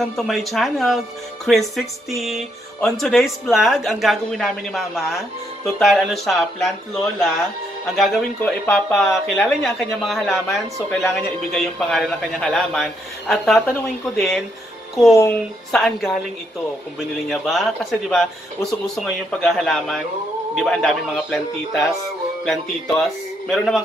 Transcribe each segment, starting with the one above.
welcome to my channel, Chris60. On today's vlog, ang gagawin namin ni Mama, total ano siya, plant lola. Ang gagawin ko, ipapakilala niya ang kanyang mga halaman, so kailangan niya ibigay yung pangalan ng kanyang halaman. At tatanungin ko din kung saan galing ito, kung binili niya ba. Kasi di ba, usong-usong ngayon yung paghahalaman. Di ba, ang daming mga plantitas, plantitos. Meron naman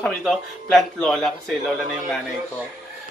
kami dito, plant lola, kasi lola na yung nanay ko.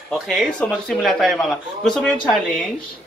Okay, so magsimula tayo, Mama. Gusto mo yung challenge?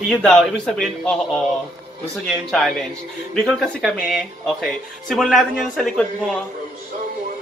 Iyo daw, ibig sabihin, oo, gusto niya yung challenge. Bicol kasi kami, okay. Simulan natin yan sa likod mo.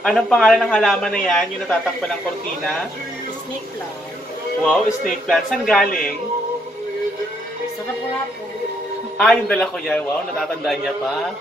Anong pangalan ng halaman na yan, yung natatakpan ng kortina? Snake lang. Wow, snake plant. Saan galing? Sarap wala po. Ah, yung dala ko yan. Wow, natatandaan niya pa.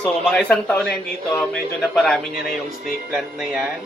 So, mga isang taon na yan dito, medyo naparami niya na yung snake plant na yan.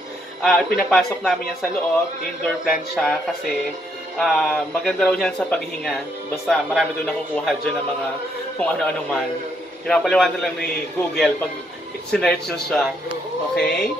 Ah, pinapasok namin yan sa loob. Indoor plant siya kasi ah, maganda raw yan sa paghinga. Basta marami doon nakukuha dyan ng mga kung ano-ano man. Pinapaliwanag lang ni Google pag sinerch nyo siya. Okay?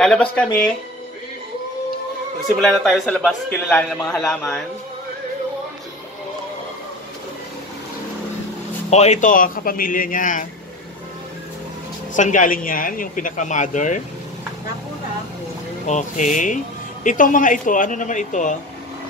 Lalabas kami. Magsimula na tayo sa labas. Kilalanin ng mga halaman. O ito, kapamilya niya. Saan galing yan? Yung pinaka-mother? Naku na ako. Okay. Itong mga ito, ano naman ito?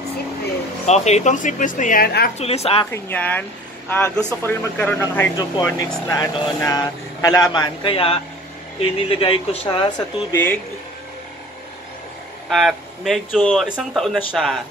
Simple. Okay, itong cypress na yan, actually sa akin yan, ah, gusto ko rin magkaroon ng hydroponics na ano na halaman. Kaya inilagay ko siya sa tubig at medyo isang taon na siya.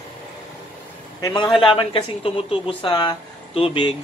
May mga halaman kasing tumutubo sa tubig.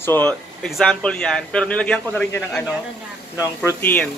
So, example yan. Pero nilagyan ko na rin yan ng ano, ng protein.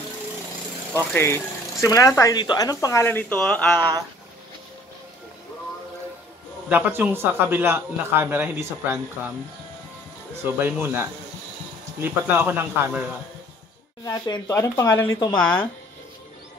Okay. Simulan na tayo dito. Anong pangalan nito? Ah, dapat yung sa kabila na camera, hindi sa front cam. So, bye muna. Lipat lang ako ng camera. Natin to. Anong pangalan nito, ma?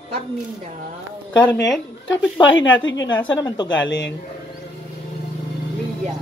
Carmen daw. Carmen? Kapitbahay natin yun, ha? Saan naman to galing? Lilia.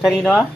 Kanino?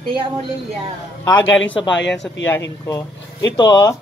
Tiya mo, Lilia. Ah, galing sa bayan, sa tiyahin ko. Ito,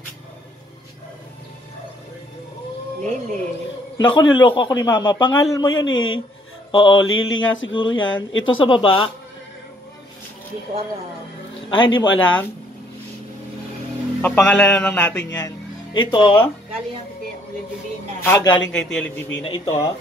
Lili. naku, niloko ako ni mama. Pangalan mo yun eh. Oo, Lily nga siguro yan. Ito sa baba. Hindi ko alam. Ah, hindi mo alam? Papangalanan lang natin yan. Ito, Galing ang Tiya mo, Divina. ah, galing kay Tia Divina. Ito,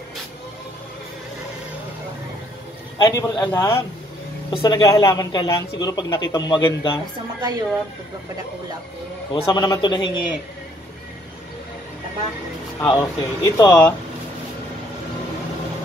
ay, hindi mo rin alam. Basta naghahalaman ka lang, siguro pag nakita mo maganda. Kasama kayo, pagpapadakula po. O, sama naman to nahingi. Tabako. Ah, okay. Ito,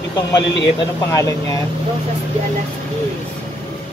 itong maliliit, anong pangalan niya? Rosas de Alas Dis.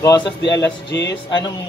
Rosas de Alas Gis. Anong,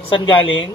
saan galing?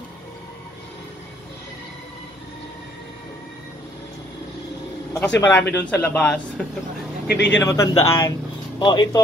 Ah, kasi marami doon sa labas. Hindi niya na matandaan. Oh, ito.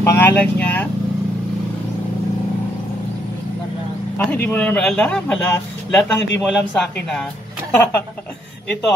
Pangalan niya. Ah, hindi mo na naman alam. Hala, lahat ng hindi mo alam sa akin ah. ito.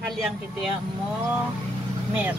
Halyang titiya mo. Mer.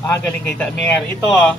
Ah, galing kay Tamer. Ito.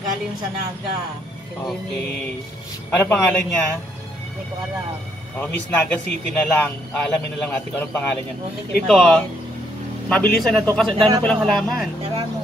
Galing sa Naga. Okay. Ano pangalan niya? Hindi ko alam. Oh, Miss Naga City na lang. Ah, alamin na lang natin kung anong pangalan niya. Ronnie kay Ito, Manuel. mabilisan na to kasi ang dami ko lang halaman. Tara mo.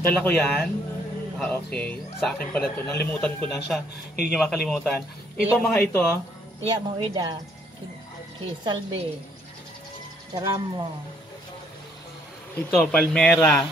Dala ko yan. Ah, okay. Sa akin pala to. Nalimutan ko na siya. Hindi niyo makalimutan. Ito mga ito. Tiya mo, Ida. Si Salve. Tara mo. Ito, palmera.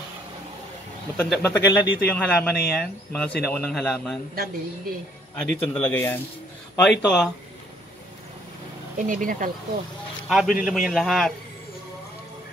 Matanda, matagal na dito yung halaman na yan. Mga sinaunang halaman. Dadili. Ah, dito na talaga yan. O, ito. Ini binakal ko. Ah, binili mo yan lahat.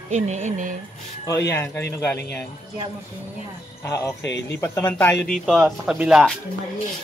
Ini, ini. O, yan. Kanino galing yan? Tiya mo niya. Ah, okay. Lipat naman tayo dito sa kabila. Si Marie.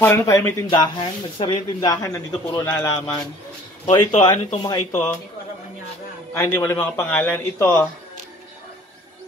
Para na tayo may tindahan. Nagsara yung tindahan. Nandito puro na halaman. O, ito. Ano itong mga ito? Hindi ko alam ang nyara. Ah, hindi mo alam mga pangalan. Ito.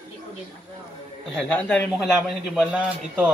Hindi ko din alam. Hala, ang dami mong halaman hindi mo alam. Ito.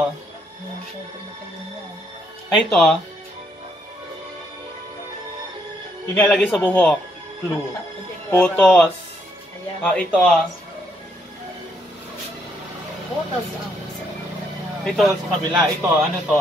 Ay, ito. Yung nilalagay sa buhok. Clue. Ayan. Ah, ito ah. Ang Ito sa kabila. Ito, ano to?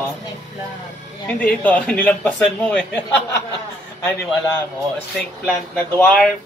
Hindi ito. Nilampasan mo eh. Ay, hindi mo alam. Oh, snake plant na dwarf.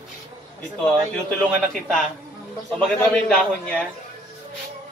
Ito, tinutulungan na kita. Basta O, maganda ba yung dahon niya?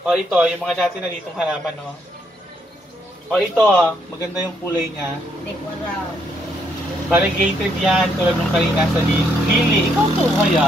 O, ito, yung mga dati na ditong halaman, no? O, ito, maganda yung kulay niya. Ko alam. Variegated yan, tulad nung kanina sa li- lily. Ikaw to, kaya.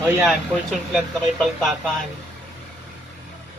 O, yan, fortune plant na may paltakan.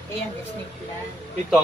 Ayan, snake plant. Ito,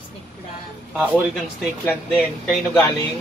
Snake plant. ah, uri ng snake plant din. Kanino galing?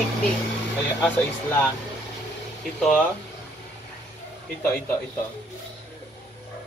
Big. Kaya, ah, sa isla. Ito, ito, ito, ito.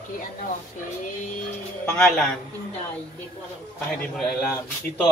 Kay ano, kay... Pangalan? Pinday. Hindi ko alam. Ah, hindi mo na alam. Ito,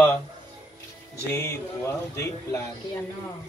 jade. Wow, jade plant. Kay ano.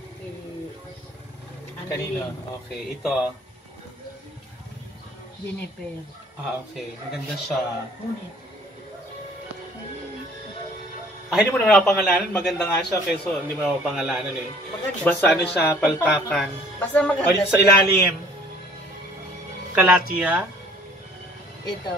Ano Kanino? Okay, ito. Juniper. Ah, okay. Maganda siya. Ngunit, Ah, hindi mo na mapangalanan. Maganda nga siya, keso hindi mo na mapangalanan eh. maganda Basta ano siya, paltakan. Basta O, maganda dito sa ilalim. Kalatia. Ito.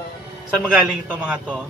Saan magaling ito mga to?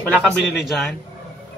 Wala kang binili dyan?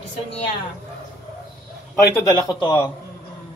Gusto niya. Oh, ito dala ko to. Mm-mm.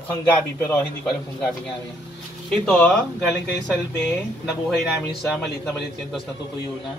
Mukhang gabi, pero hindi ko alam kung gabi nga yan. Ito, galing kay Salve. Nabuhay namin siya. Maliit na maliit yun, tapos natutuyo na.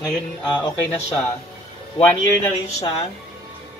Ngayon, ah, okay na siya. One year na rin siya.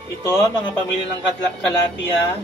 Ito, mga pamilya ng katla- Kalatia.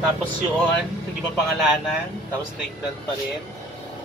Tapos yun, hindi pa pangalanan. Tapos snake plant pa rin.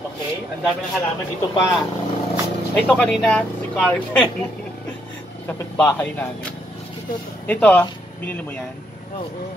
Okay, ang dami ng halaman. Ito pa. Ito kanina, si Carmen. Kapit-bahay namin. Ito. Ito, binili mo yan. Oo.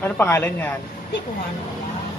Ano pangalan yan? Hindi ko ano.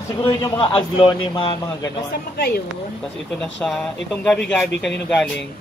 Siguro yun yung mga aglonema, mga ganon. Basta makayon. Tapos ito na siya. Itong gabi-gabi, kanino galing?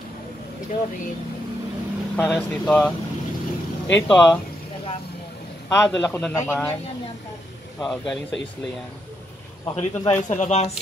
Ito rin. Paras nito. Ito, ah, dala ko na Ay, naman. yan, yan, yan. Oo, galing sa isla yan. Okay, dito tayo sa labas.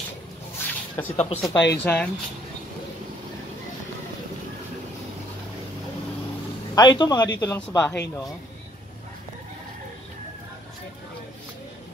Kasi tapos na tayo dyan. Ah, ito mga dito lang sa bahay, no?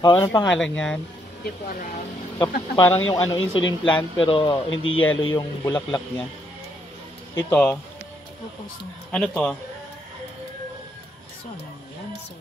Oo, anong pangalan yan? Hindi ko alam. Parang yung ano insulin plant pero hindi yellow yung bulaklak niya. Ito, Focus na. ano to? So, ano yan? So.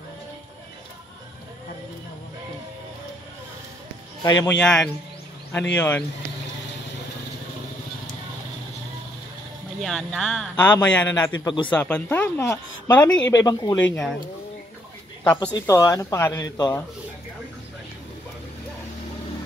Kaya mo yan. Ano yon? Mayana. Ah, maya na natin pag-usapan. Tama. Maraming iba-ibang kulay niyan. Tapos ito, anong pangalan nito?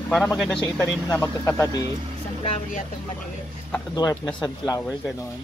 Para maganda siyang itanim na magkakatabi. Sunflower yatang maliit. Ah, Dwarf na sunflower, ganon.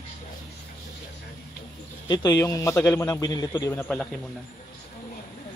Ito, yung matagal mo nang binili to, di ba napalaki mo na.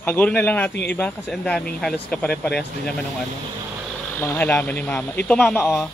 Hagurin na lang natin yung iba kasi ang daming halos kapare-parehas din naman ng ano, mga halaman ni mama. Ito mama, oh.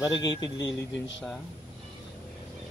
Variegated lily din siya.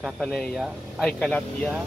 Cataleya. Ay, Calatia.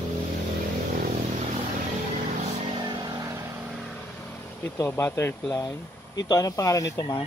Ito, butterfly. Ito, anong pangalan nito, ma?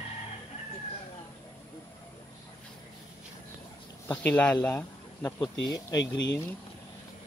Takilala na puti, ay green.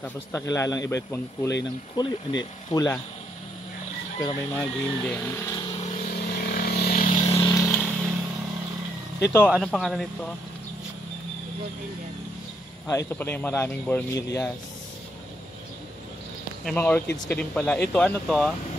Tapos takilalang iba ibang kulay ng kulay, hindi, pula. Pero may mga green din. Ito, anong pangalan nito? Brazilian. Ah, ito pala yung maraming bormelias. May mga orchids ka din pala. Ito, ano to?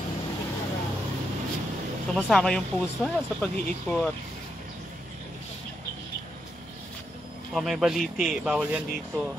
Sumasama yung pusa sa pag-iikot. O may baliti, bawal yan dito.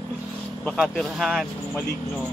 Baka tirhan, maligno.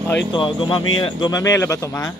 O ito, gumamela, gumamela ba to ma?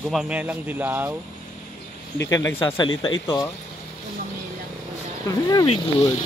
Gumamelang dilaw. Hindi ka nagsasalita ito. Umamilang sila. Very good.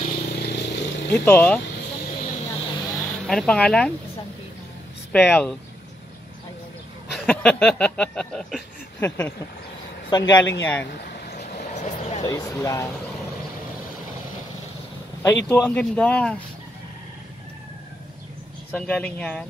Ito, ano pangalan? Spell. Saan galing yan? Sa isla. Ay, ito ang ganda. Saan galing yan?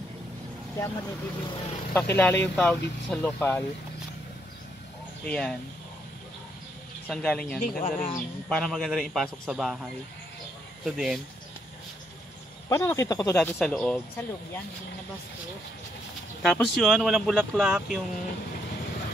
Madidibig na. Pakilala yung tao dito sa lokal. Ayan. Saan galing yan? Maganda rin. Para maganda rin ipasok sa bahay. Ito din. Parang nakita ko to dati sa loob. Sa loob yan, hindi nabas ko. Tapos yun, walang bulaklak yung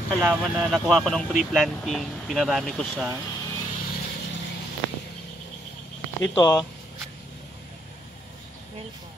halaman na nakuha ko ng tree planting. Pinarami ko siya. Ito, Welcome.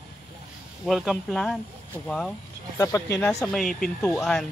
welcome plant. Wow. Tapat nyo na sa may pintuan.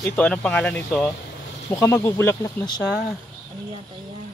Ito, anong pangalan nito? Mukhang magbubulaklak na siya. Ano yan? Yung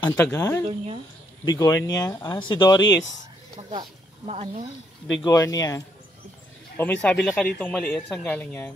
Ang tagal. siguro niya? Bigornia. Ah, si Doris. Maga, maano? Bigornia. O may sabi lang ka ditong maliit. Saan galing yan?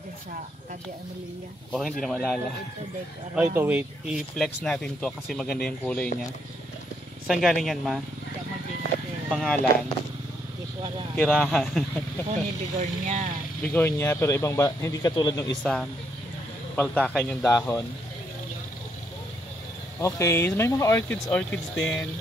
Dyan sa Tabi Amelia. O hindi na maalala. Dek, Oh, ito wait. I-flex natin to kasi maganda yung kulay niya. Saan galing yan, ma? Pangalan. Kitwara. Tirahan. Ni Bigor niya. Bigornia pero ibang ba, hindi katulad ng isa. Paltakan yung dahon. Okay, may mga orchids, orchids din.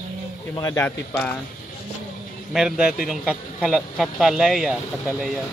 Ano? Yung mga dati pa. Meron dati yung kat, kala, Cataleya. Cataleya.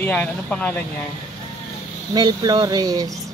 Iyan, anong pangalan niya? Mel Flores.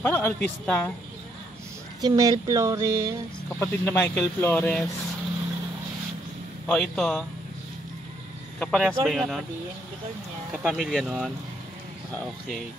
Parang artista. Si Mel Flores. Kapatid na Michael Flores. O ito. Kaparehas ba yun niya. Kapamilya nun? Ah, okay.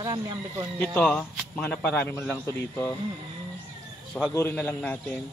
Marami ang Bigor niya. Ito, mga naparami mo na lang to dito. Mm-mm. So, hagurin na lang natin.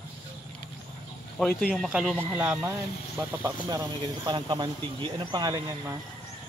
O, ito yung makalumang halaman. Bata pa ako, meron may ganito, parang kamantigi. Anong pangalan yan, ma?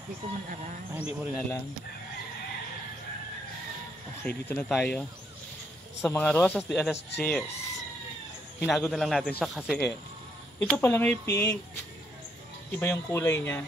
Hindi ko man aram. Ah, hindi mo rin alam. Okay, dito na tayo. Sa mga rosas de alas Chis. Hinago na lang natin siya kasi eh. Ito pala may pink. Iba yung kulay niya.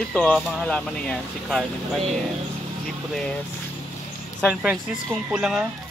Ito, mga halaman na yan. Si Carmen Reyes, Cypress, San Francisco pula nga.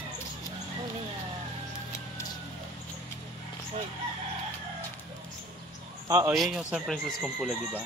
Ah, oh, yan yung San Francisco pula, di ba?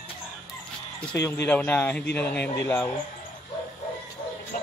Ito yung dilaw na hindi na ngayon dilaw.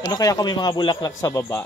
Ano kaya kung may mga bulaklak sa baba?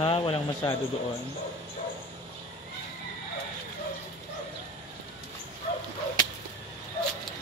Ha, walang masyado doon.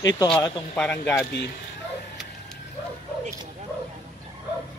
Ito, itong parang gabi.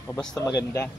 O basta maganda.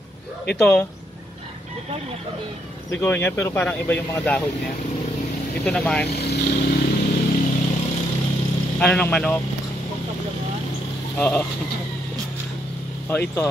Ito, pa din. Begonia pero parang iba yung mga dahon niya. Ito naman, ano ng manok? Oo. o ito,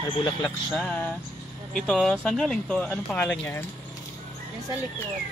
may bulaklak siya. Ito, saan galing to? Anong pangalan? Yan sa likod.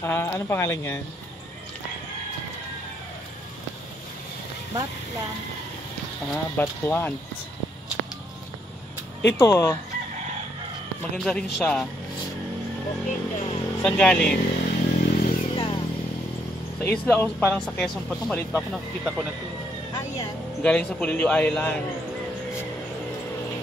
Ah, anong pangalan niyan? Bat lang. Ah, bat plant. Ito, maganda rin siya. Okay na. Saan galing? Sila. Sa isla o parang sa Quezon pa to, maliit pa ako nakikita ko na to. Ayan. Galing sa Pulilio Island.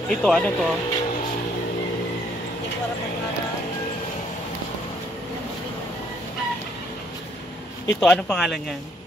Ito, ano to? Aram. Ito, anong pangalan niyan?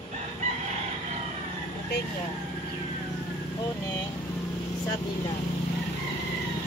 Ka. One. Sabila.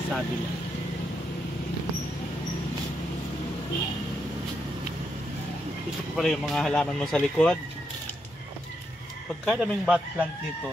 Sabi lang. Ito pa pala yung mga halaman mo sa likod. Pagkadaming bat plant nito,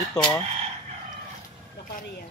ito, Lakaria.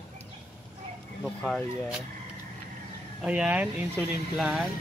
Locaria. Ayan, insulin plant.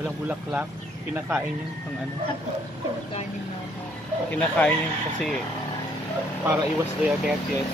Walang bulaklak. Kinakain yun pang ano. Kinakain mo mo. Kinakain yun kasi para iwas diabetes.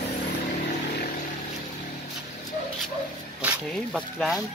Okay, bat plant.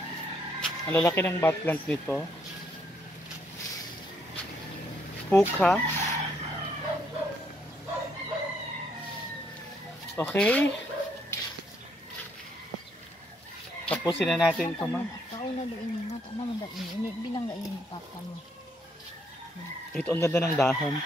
Ang lalaki ng bat plant nito. Puka. Okay. Tapusin na natin ito, ma'am. Tao na doon mo. Ano man doon? Ini binanggain papa mo. Ito ang ganda ng dahon.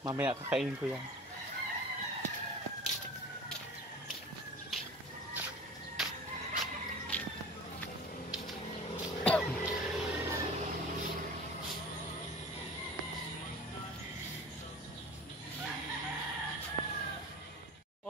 Mamaya kakainin ko yan.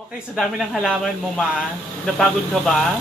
Okay, sa dami ng halaman mo, ma. Napagod ka ba?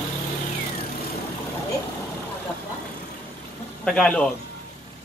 Eh. Tagalog.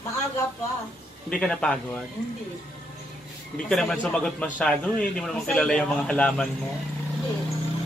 Maaga pa. Hindi ka napagod? Hindi. Hindi ka naman sumagot masyado eh. Hindi mo naman Masaya. kilala yung mga halaman mo. Hindi.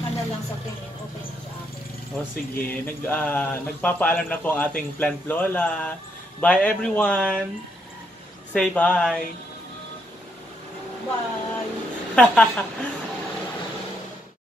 Kana lang sa tingin. Okay na sa akin. O sige, nag, ah, nagpapaalam na po ang ating plant lola. Bye everyone! Say bye! Bye!